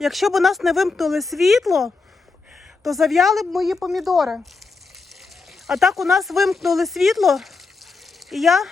Якщо б у нас не вимкнули світло, то зав'яли б мої помідори. А так у нас вимкнули світло, і я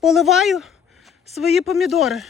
поливаю свої помідори.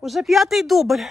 Уже п'ятий дубль.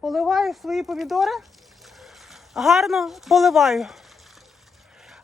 Поливаю свої помідори. Гарно поливаю.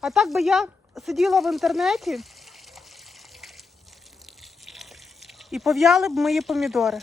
А так би я сиділа в інтернеті і пов'яли б мої помідори.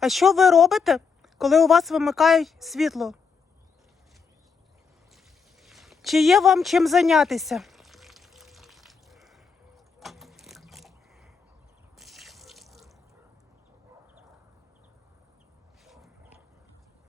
А що ви робите, коли у вас вимикають світло? Чи є вам чим зайнятися?